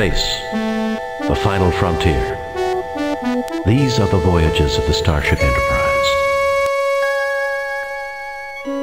Space, the final frontier. These are the voyages of the Starship Enterprise.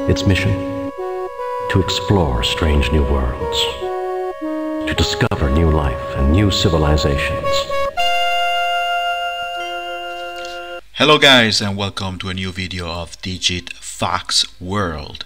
Its mission? To explore strange new worlds, to discover new life and new civilizations. Hello guys and welcome to a new video of Digit Fox World.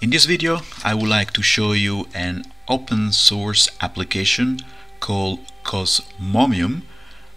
In this video I would like to show you an open source application called Cosmonium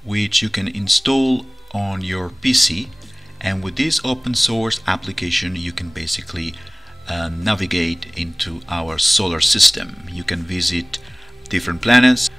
which you can install on your PC and with this open source application you can basically uh, navigate into our solar system. You can visit different planets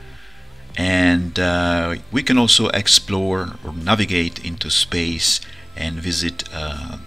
and uh, we can also explore or navigate into space and visit uh,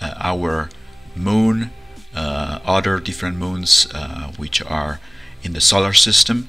uh, our moon, uh, other different moons uh, which are in the solar system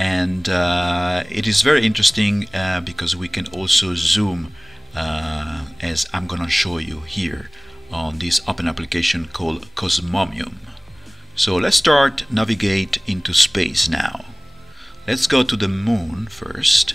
and uh, it is very interesting because we can also zoom as I'm gonna show you here on this open application called Cosmonium. So let's start navigate into space now. Let's go to the moon first.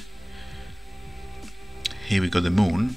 Here we go, the moon.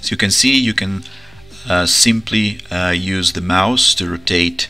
As you can see, you can uh, simply uh, use the mouse to rotate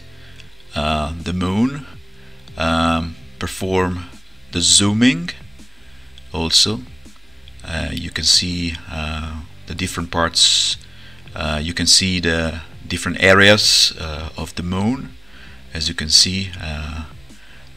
uh, the moon, um, perform the zooming also. Uh, you can see uh, the different parts, uh, you can see the different areas of the moon. As you can see,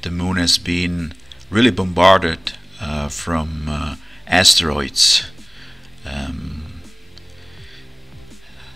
the moon has been really bombarded uh, from uh, asteroids, um,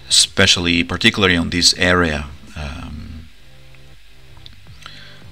especially, particularly on this area.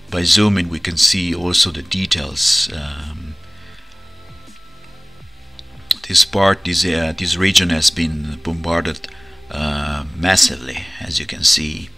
By zooming, we can see also the details. Um, this part, this uh, this region has been bombarded uh, massively, as you can see.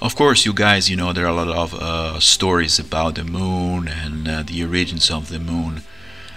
Of course, you guys, you know, there are a lot of uh, stories about the moon and uh, the origins of the moon.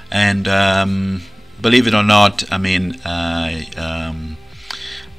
And um, believe it or not, I mean, uh, um,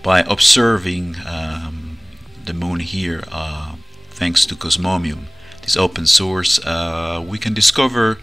by observing um, the moon here, uh, thanks to Cosmonium, this open source, uh, we can discover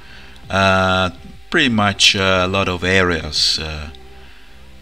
uh, pretty much a lot of areas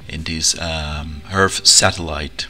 in this um, Earth satellite.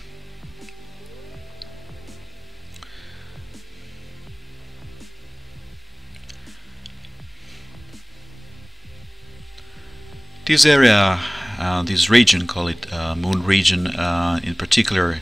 This area, uh, this region, call it uh, moon region uh, in particular,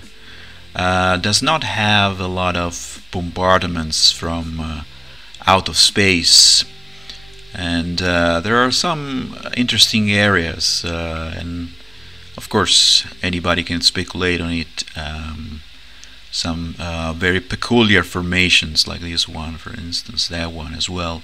uh, does not have a lot of bombardments from uh, out of space. And uh, there are some interesting areas and of course anybody can speculate on it um, some very peculiar formations like this one for instance that one as well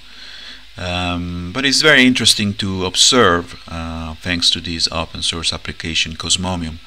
um, but it's very interesting to observe uh, thanks to this open source application Cosmonium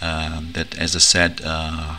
um, that as I said uh,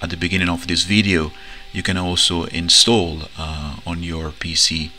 at the beginning of this video you can also install uh, on your PC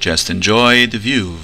just enjoy the view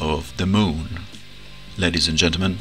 of the moon ladies and gentlemen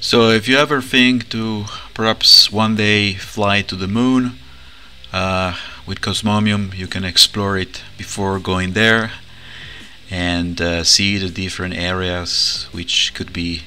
So if you ever think to perhaps one day fly to the moon uh, with Cosmonium, you can explore it before going there and uh, see the different areas which could be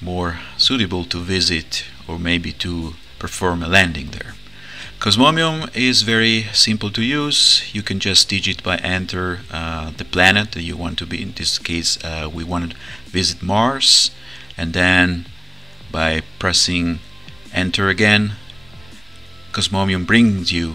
more suitable to visit or maybe to perform a landing there. Cosmonium is very simple to use. You can just digit by enter uh, the planet that you want to be. In this case, uh, we want to visit Mars and then by pressing enter again. Cosmonium brings you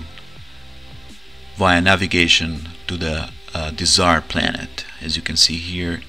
via navigation to the uh, desired planet. As you can see here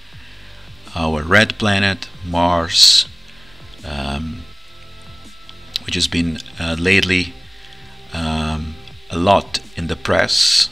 our red planet Mars um, which has been uh, lately um, a lot in the press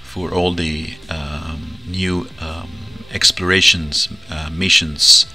for all the um, new um, explorations uh, missions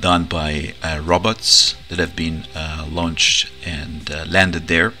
done by uh, robots that have been uh, launched and uh, landed there.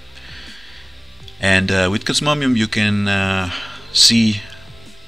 And uh, with Cosmonium you can see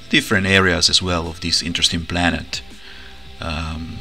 different areas as well of this interesting planet um,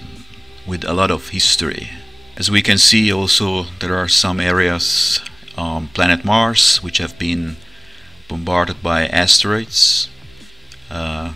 with a lot of history. As we can see also there are some areas on planet Mars which have been bombarded by asteroids uh,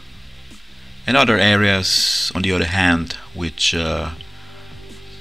and other areas on the other hand which uh,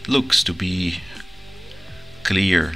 looks to be clear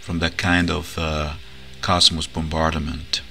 from that kind of uh, cosmos bombardment.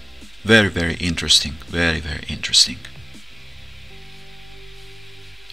Very very interesting very very interesting.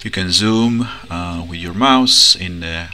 You can zoom uh, with your mouse in the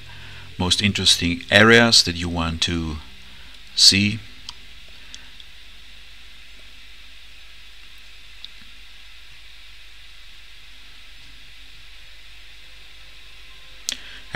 most interesting areas that you want to see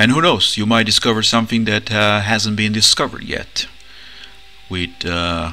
and who knows you might discover something that uh, hasn't been discovered yet with uh,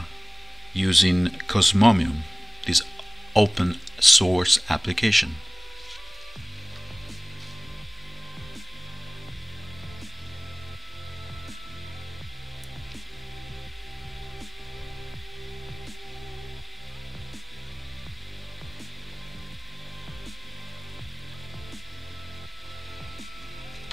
using Cosmonium this open source application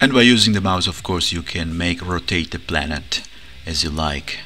and by using the mouse of course you can make rotate the planet as you like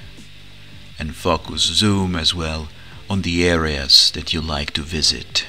and focus zoom as well on the areas that you like to visit.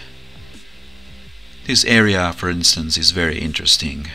This area for instance is very interesting.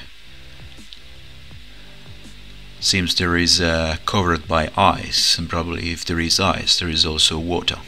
Seems there is uh, covered by ice and probably if there is ice there is also water.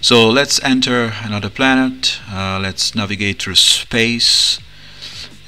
So let's enter another planet. Uh, let's navigate through space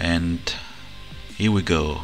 and here we go.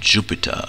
Jupiter.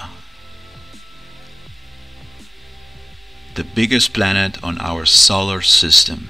The biggest planet on our solar system.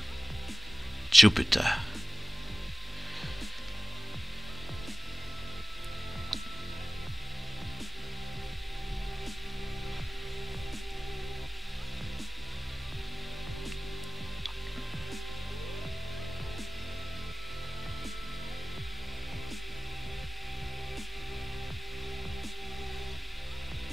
Jupiter.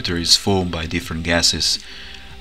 Jupiter is formed by different gases,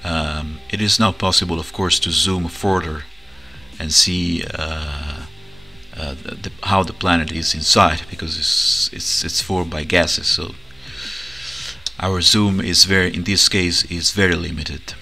um, it is now possible, of course, to zoom further and see uh, uh, the, how the planet is inside because it's, it's it's formed by gases. So our zoom is very, in this case, is very limited.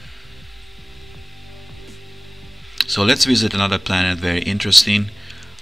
So let's visit another planet, very interesting.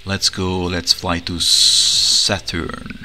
Let's go, let's fly to Saturn.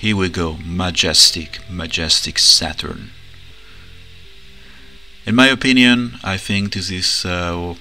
Here we go, majestic, majestic Saturn. In my opinion, I think this is uh,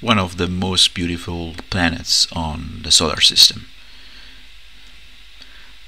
one of the most beautiful planets on the solar system.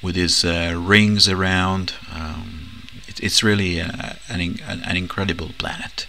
With its uh, rings around, um, it, it's really uh, an, an incredible planet.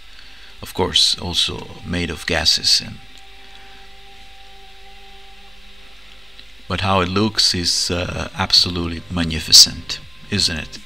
Of course, also made of gases and but how it looks is uh, absolutely magnificent, isn't it?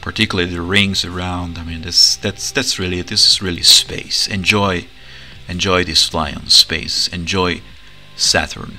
Particularly the rings around. I mean, that's that's that's really this is really space. Enjoy, enjoy this fly on space. Enjoy Saturn.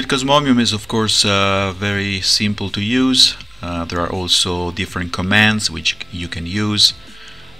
With Cosmonium is of course uh, very simple to use. Uh, there are also different commands which you can use.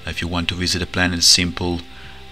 If you want to visit a planet, simple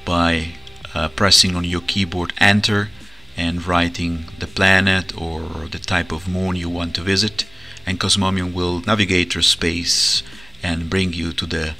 by uh, pressing on your keyboard enter and writing the planet or the type of moon you want to visit and Cosmonium will navigate through space and bring you to the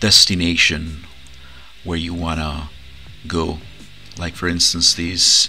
destination where you wanna go like for instance this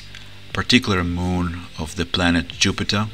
particular moon of the planet Jupiter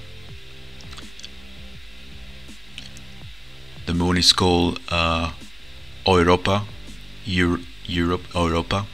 the moon is called uh, Europa Euro Europe Europa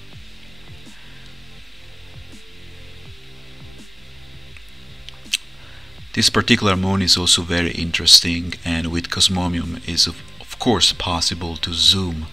This particular moon is also very interesting and with Cosmonium is of, of course possible to zoom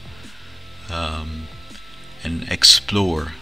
um, and explore.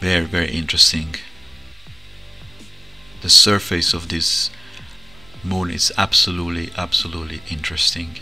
Very, very interesting. The surface of this moon is absolutely, absolutely interesting.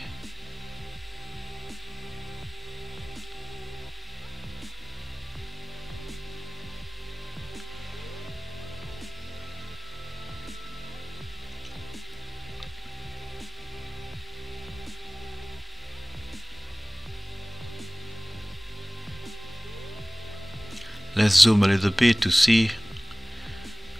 Let's zoom a little bit to see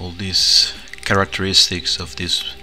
all these characteristics of this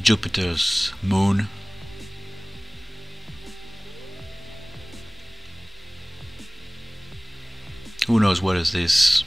Jupiter's moon. Who knows what is this?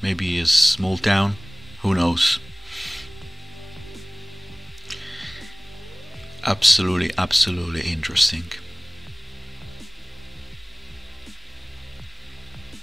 Maybe a small town? Who knows? Absolutely absolutely interesting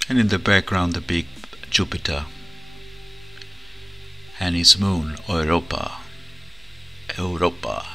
and in the background the big Jupiter and his moon Europa Europa.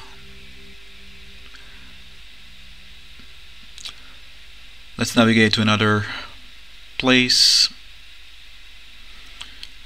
Let's navigate to another place.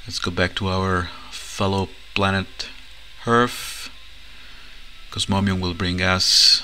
Let's go back to our fellow planet Earth. Cosmonium will bring us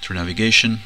through navigation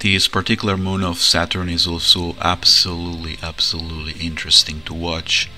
This particular moon of Saturn is also absolutely, absolutely interesting to watch.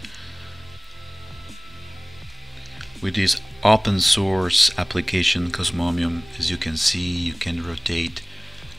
With this open source application Cosmonium, as you can see, you can rotate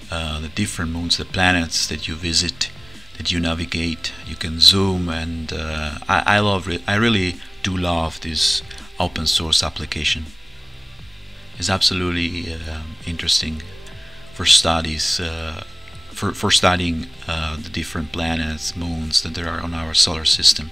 uh, the different moons, the planets that you visit, that you navigate. You can zoom, and uh, I, I love it. I really do love this open source application. It's absolutely uh, interesting for studies uh, for, for studying uh, the different planets, moons that there are on our solar system.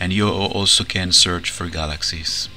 And you also can search for galaxies.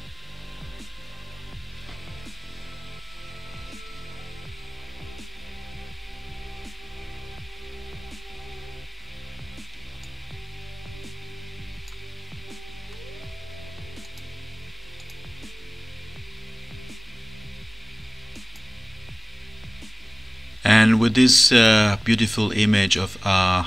And with this uh, beautiful image of uh,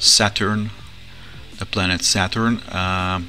Saturn the planet Saturn uh,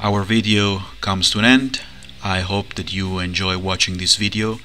our video comes to an end. I hope that you enjoy watching this video.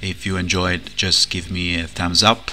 If you enjoyed just give me a thumbs up.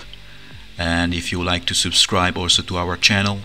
And if you like to subscribe also to our channel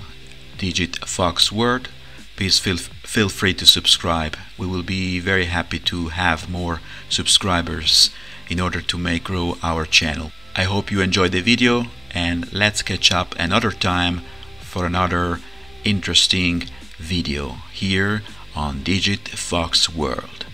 Digit Fox World please feel feel free to subscribe. We will be very happy to have more subscribers in order to make grow our channel I hope you enjoyed the video and let's catch up another time for another interesting video here on Digit Fox World.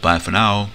Bye for now.